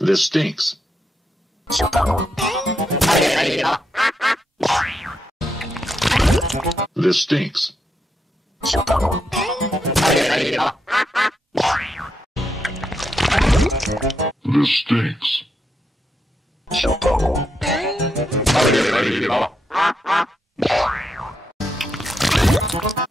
This stinks. This stinks. This stinks.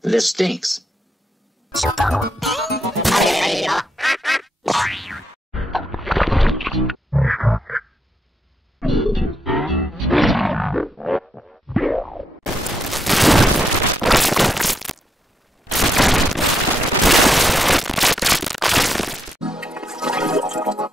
This stinks.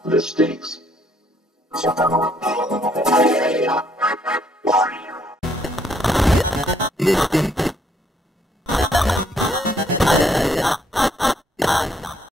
This stinks. This stinks.